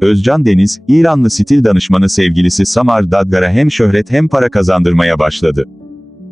Özcan Deniz, İranlı stil danışmanı sevgilisi Samar Dadgar'a hem şöhret hem para kazandırmaya başladı.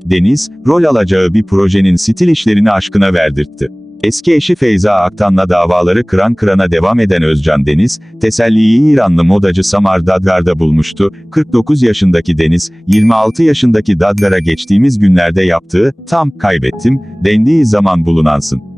Deniz, rol alacağı bir projenin stil işlerini aşkına verdirtti. Eski eşi Feyza Aktan'la davaları kıran kırana devam eden Özcan Deniz, teselliyi İranlı modacı Samar Dadgar'da bulmuştu. 49 yaşındaki Deniz, 26 yaşındaki Dadgar'a geçtiğimiz günlerde yaptığı, tam kaybettim, dendiği zaman bulunansın.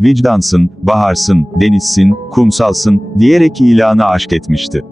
Vicdansın, baharsın, denizsin, kumsalsın, diyerek ilanı aşk etmişti.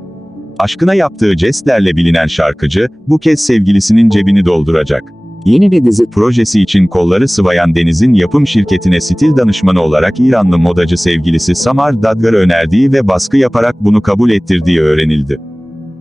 Aşkına yaptığı jestlerle bilinen şarkıcı, bu kez sevgilisinin cebini dolduracak. Yeni bir dizi Projesi için kolları sıvayan Deniz'in yapım şirketine stil danışmanı olarak İranlı modacı sevgilisi Samar Dadgar'ı önerdiği ve baskı yaparak bunu kabul ettirdiği öğrenildi.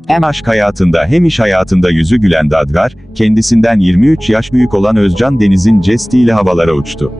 Hem aşk hayatında hem iş hayatında yüzü gülen Dadgar, kendisinden 23 yaş büyük olan Özcan Deniz'in jestiyle havalara uçtu.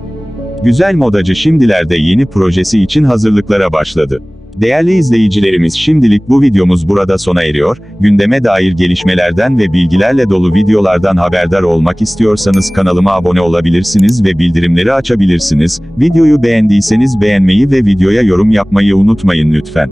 Güzel modacı şimdilerde yeni projesi için hazırlıklara başladı. Değerli izleyicilerimiz şimdilik bu videomuz burada sona eriyor. Gündeme dair gelişmelerden ve bilgilerle dolu videolardan haberdar olmak istiyorsanız kanalıma abone olabilirsiniz ve bildirimleri açabilirsiniz. Videoyu beğendiyseniz beğenmeyi ve videoya yorum yapmayı unutmayın lütfen.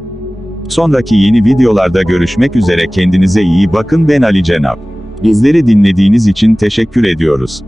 Sonraki yeni videolarda görüşmek üzere kendinize iyi bakın ben Ali Cenap. Bizleri dinlediğiniz için teşekkür ediyoruz.